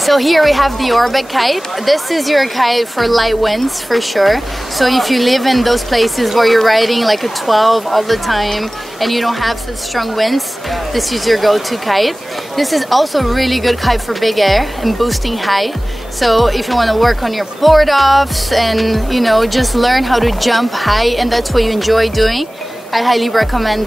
So here we have the Orbit kite. This is your kite for light winds for sure. So if you live in those places where you're riding like a 12 all the time and you don't have such strong winds, this is your go-to kite. This is also a really good kite for big air and boosting high. So if you want to work on your board offs and you know just learn how to jump high and that's what you enjoy doing, I highly recommend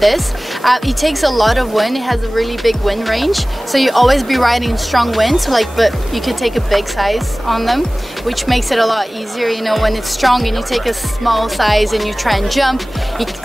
this. Uh, it takes a lot of wind. It has a really big wind range. So you always be riding strong winds, like, but you can take a big size on them, which makes it a lot easier. You know, when it's strong and you take a small size and you try and jump,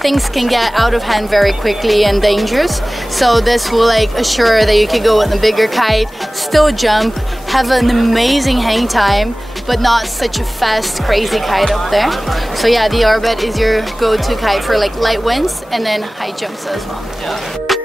things can get out of hand very quickly and dangerous. So this will like assure that you can go with a bigger kite, still jump, have an amazing hang time, but not such a fast, crazy kite up there. So yeah, the Orbit is your go-to kite for like light winds and then high jumps as well.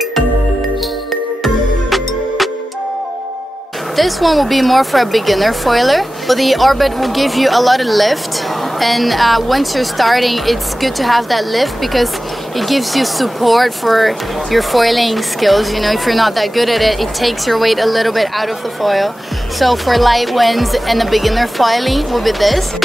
This one will be more for a beginner foiler. But the Orbit will give you a lot of lift. And uh, once you're starting it's good to have that lift because it gives you support for your foiling skills. You know if you're not that good at it it takes your weight a little bit out of the foil. So for light winds and a beginner foiling will be this